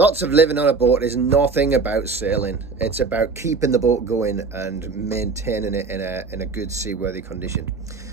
Lots of living on a boat is nothing about sailing. It's about keeping the boat going and maintaining it in a, in a good seaworthy condition.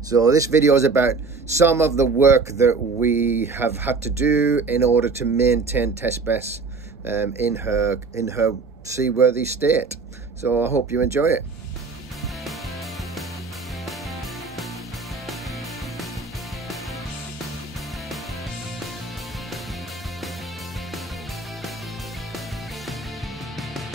So this video is about some of the work that we have had to do in order to maintain Tess Bess um, in her in her seaworthy state. So I hope you enjoy it.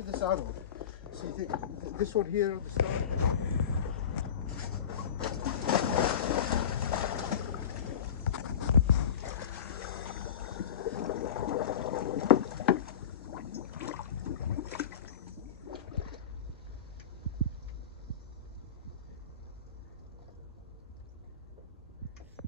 With the saddle. So you think this one here at the start.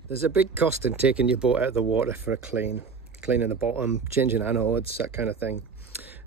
There's a big cost in taking your boat out of the water for a clean, cleaning the bottom, changing anodes, that kind of thing.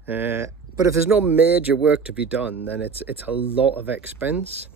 Uh, but if there's no major work to be done, then it's it's a lot of expense.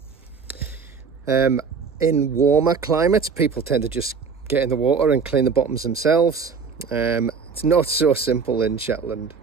Um, in warmer climates, people tend to just get in the water and clean the bottoms themselves. Um, it's not so simple in Shetland,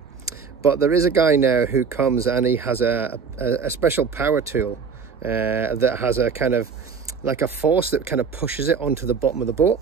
but there is a guy now who comes and he has a a, a special power tool uh, that has a kind of like a force that kind of pushes it onto the bottom of the boat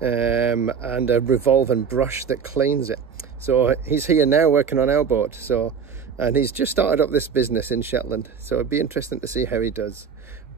um, and a revolving brush that cleans it. So he's here now working on our boat. So and he's just started up this business in Shetland. So it'd be interesting to see how he does.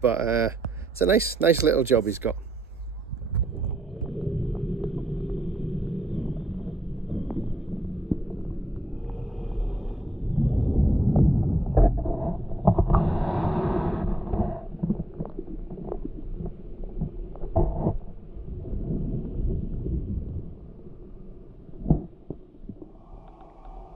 But uh, it's a nice, nice little job he's got.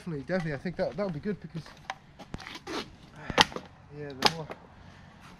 Definitely, definitely. I think that that would be good because yeah, the more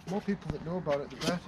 more people that know about it, the better.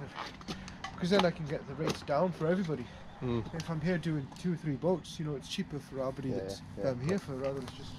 Because then I can get the rates down for everybody. Mm. If I'm here doing two or three boats, you know, it's cheaper for everybody Yeah, that's yeah, that I'm here for rather than just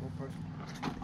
one person.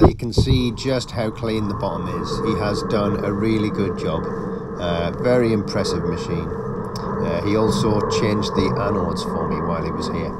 Well, you can see just how clean the bottom is. He has done a really good job. Uh, very impressive machine. Uh, he also changed the anodes for me while he was here,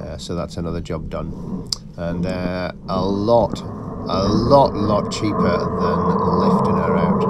uh, so that's another job done. And uh, a lot, a lot, lot cheaper than lifting her out.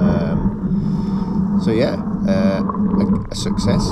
Um, so yeah, uh, a, a success.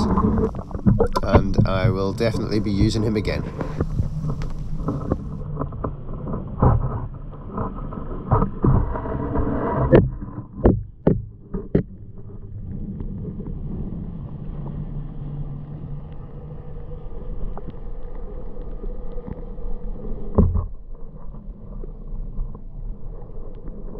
And I will definitely be using him again.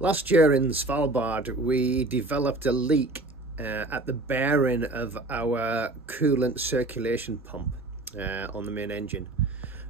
Last year in Svalbard, we developed a leak uh, at the bearing of our coolant circulation pump uh, on the main engine.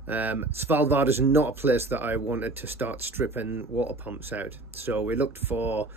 Um, Svalbard is not a place that I wanted to start stripping water pumps out, so we looked for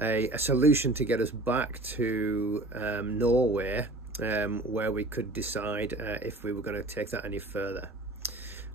a, a solution to get us back to um, Norway, um, where we could decide uh, if we were going to take that any further.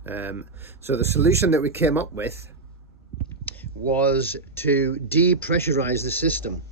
Um, so the solution that we came up with was to depressurize the system.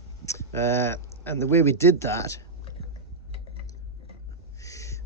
Uh, and the way we did that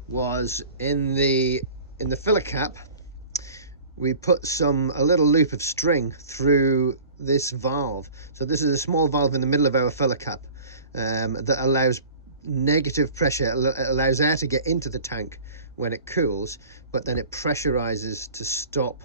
was in the in the filler cap we put some a little loop of string through this valve so this is a small valve in the middle of our filler cap um, that allows negative pressure allows air to get into the tank when it cools but then it pressurizes to stop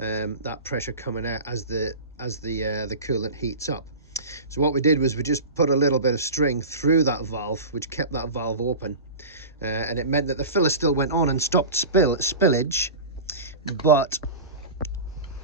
um, that pressure coming out as the as the uh, the coolant heats up. So what we did was we just put a little bit of string through that valve, which kept that valve open, uh, and it meant that the filler still went on and stopped spill spillage, but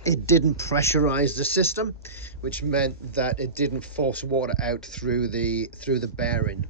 it didn't pressurize the system, which meant that it didn't force water out through the through the bearing.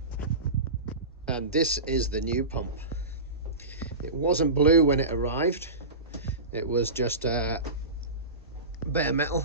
And this is the new pump. It wasn't blue when it arrived. It was just uh, bare metal,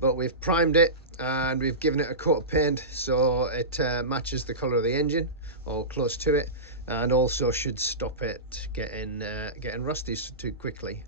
but we've primed it and we've given it a coat of paint so it uh, matches the color of the engine or close to it and also should stop it getting uh, getting rusty too quickly.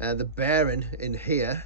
Uh, the bearing in here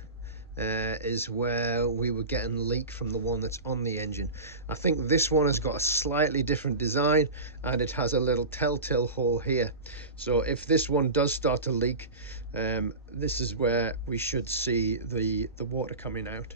uh, is where we were getting leak from the one that's on the engine. I think this one has got a slightly different design and it has a little telltale hole here. So if this one does start to leak, um, this is where we should see the, the water coming out.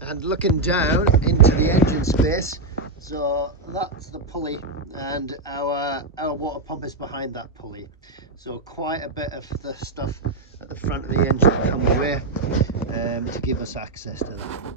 And looking down into the engine space, so that's the pulley and our, our water pump is behind that pulley. So quite a bit of the stuff at the front of the engine comes away um, to give us access to that.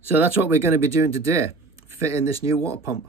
So that's what we're going to be doing today, fitting this new water pump.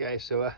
Okay, so uh,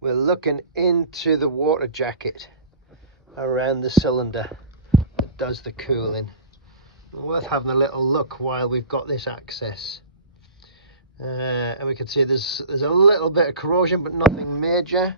we're looking into the water jacket around the cylinder that does the cooling. Worth having a little look while we've got this access. Uh, and we can see there's there's a little bit of corrosion, but nothing major.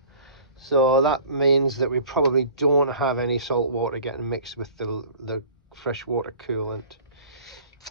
So that means that we probably don't have any salt water getting mixed with the, the freshwater coolant.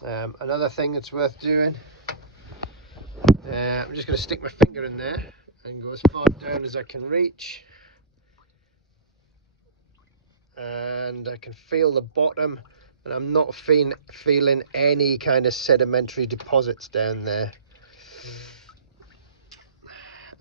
Um, another thing that's worth doing, uh, I'm just going to stick my finger in there and go as far down as I can reach. And I can feel the bottom. And I'm not feel, feeling any kind of sedimentary deposits down there.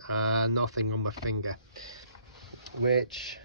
Uh, nothing on my finger. Which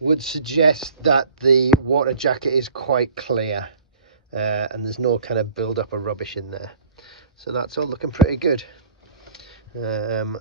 would suggest that the water jacket is quite clear uh, and there's no kind of build up of rubbish in there. So that's all looking pretty good. Um,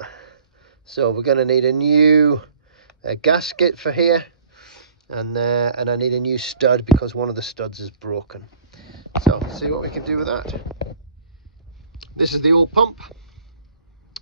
so we're going to need a new uh, gasket for here and uh, and I need a new stud because one of the studs is broken. So see what we can do with that. This is the old pump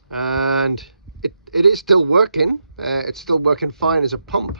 and it, it is still working. Uh, it's still working fine as a pump.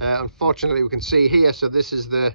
Uh, unfortunately we can see here so this is the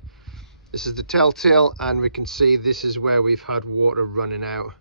this is the telltale and we can see this is where we've had water running out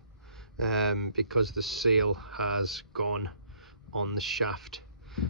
um, because the seal has gone on the shaft.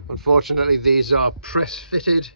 Unfortunately, these are press fitted,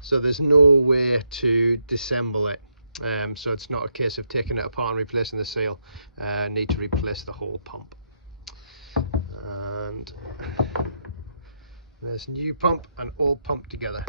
so there's no way to disassemble it. Um, so it's not a case of taking it apart and replacing the seal. Uh, need to replace the whole pump. And there's new pump and old pump together.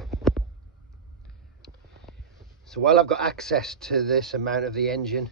So while I've got access to this amount of the engine,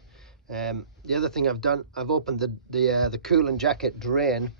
um, the other thing I've done, I've opened the the, uh, the coolant jacket drain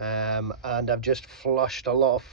um, and I've just flushed a lot of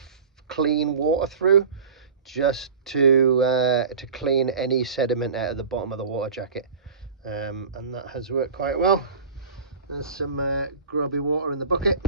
clean water through just to uh, to clean any sediment out of the bottom of the water jacket. Um, and that has worked quite well. There's some uh, grubby water in the bucket.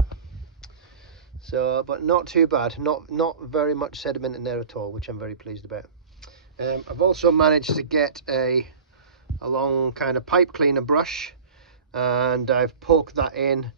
So but not too bad. Not not very much sediment in there at all which I'm very pleased about. Um, I've also managed to get a a long kind of pipe cleaner brush and I've poked that in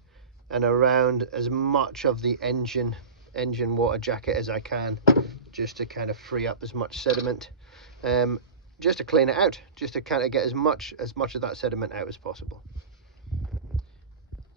and around as much of the engine engine water jacket as I can just to kind of free up as much sediment. Um, just to clean it out just to kind of get as much as much of that sediment out as possible.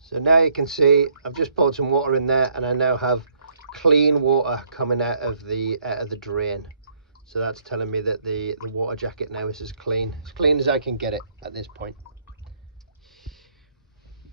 So now you can see I've just poured some water in there and I now have clean water coming out of the out of the drain. So that's telling me that the the water jacket now is as clean as clean as I can get it at this point.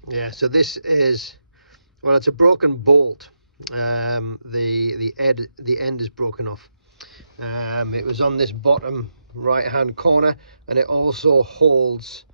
Yeah so this is well, it's a broken bolt. Um, the the end the end is broken off. Um, it was on this bottom right hand corner, and it also holds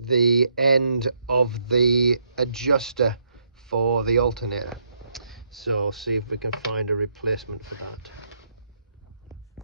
the end of the adjuster for the alternator. So see if we can find a replacement for that.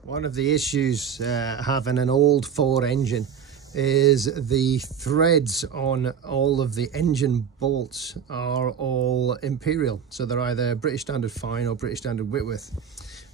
One of the issues uh, having an old Ford engine is the threads on all of the engine bolts are all imperial. So they're either british standard fine or british standard whitworth.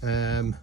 Um,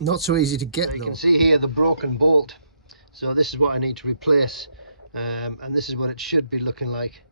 not so easy to get you though. can see here the broken bolt. So this is what i need to replace. Um, and this is what it should be looking like.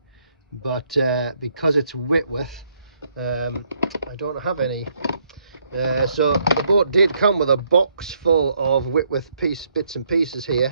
But uh, because it's whitworth um, i don't have any uh, so the boat did come with a box full of Whitworth piece bits and pieces here.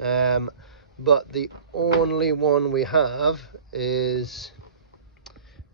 Um, but the only one we have is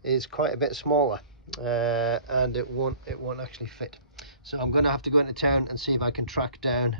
is quite a bit smaller uh, and it won't it won't actually fit. So I'm going to have to go into town and see if I can track down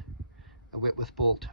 a Whitworth bolt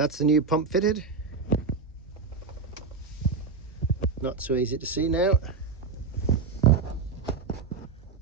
That's the new pump fitted. Not so easy to see now.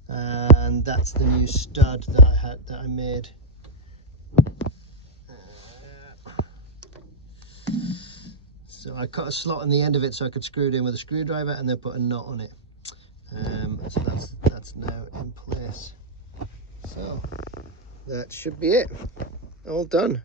And that's the new stud that I had that I made. So I cut a slot in the end of it so I could screw it in with a screwdriver and then put a knot on it. Um, so that's that's now in place. So that should be it. All done.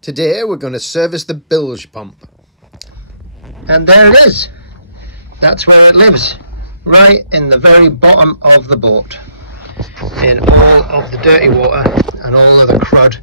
Today we're going to service the bilge pump. And there it is. That's where it lives. Right in the very bottom of the boat. In all of the dirty water and all of the crud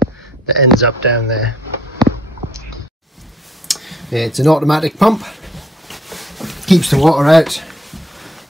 that ends up down there. It's an automatic pump. Keeps the water out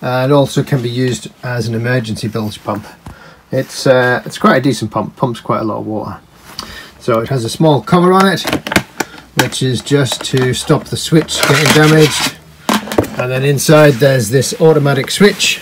and also can be used as an emergency bilge pump. It's uh, it's quite a decent pump, pumps quite a lot of water. So it has a small cover on it, which is just to stop the switch getting damaged. And then inside there's this automatic switch.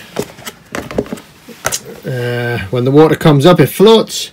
Uh, when the water comes up, it floats,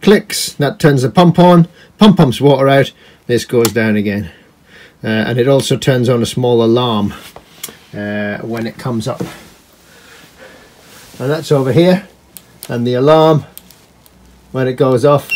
clicks, that turns the pump on, pump pumps water out, this goes down again. Uh, and it also turns on a small alarm uh, when it comes up. And that's over here. And the alarm, when it goes off,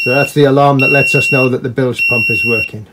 So that's the alarm that lets us know that the bilge pump is working.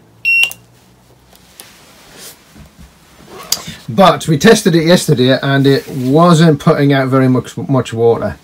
But we tested it yesterday and it wasn't putting out very much, much water.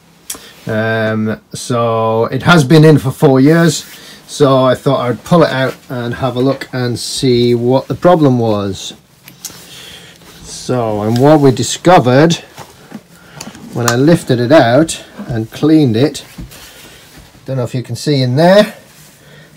Um, so it has been in for four years. So I thought I'd pull it out and have a look and see what the problem was. So, and what we discovered when I lifted it out and cleaned it don't know if you can see in there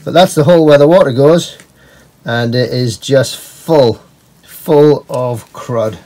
but that's the hole where the water goes and it is just full full of crud.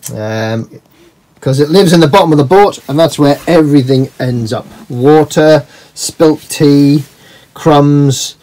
Because um, it lives in the bottom of the boat and that's where everything ends up. Water spilt tea crumbs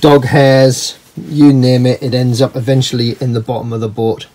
dog hairs you name it it ends up eventually in the bottom of the boat.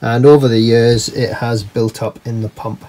And over the years it has built up in the pump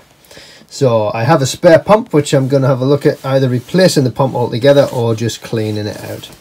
so I have a spare pump which I'm going to have a look at either replacing the pump altogether or just cleaning it out.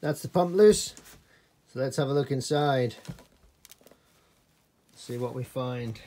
That's the pump loose. So let's have a look inside. See what we find.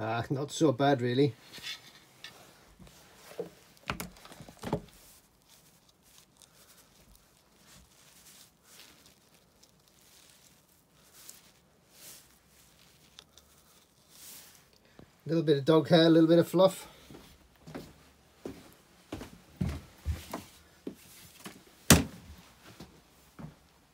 Ah, not so bad really. A little bit of dog hair, a little bit of fluff.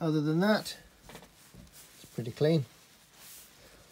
Other than that, it's pretty clean.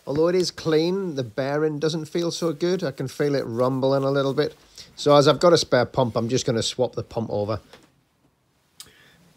Although it is clean, the bearing doesn't feel so good. I can feel it rumbling a little bit. So as I've got a spare pump, I'm just going to swap the pump over.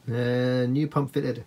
And new pump fitted.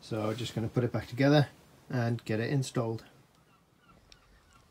So just going to put it back together and get it installed.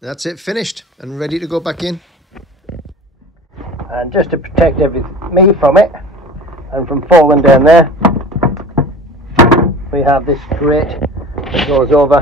That's it finished and ready to go back in. And just to protect every, me from it and from falling down there, we have this grate that goes over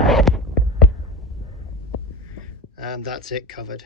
and that's it covered.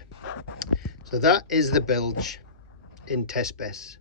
So that is the bilge in Tess Bess.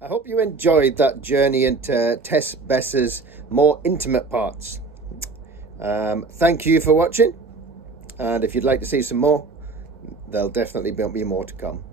I hope you enjoyed that journey into Tess Bess's more intimate parts. Um, thank you for watching and if you'd like to see some more there'll definitely be more to come.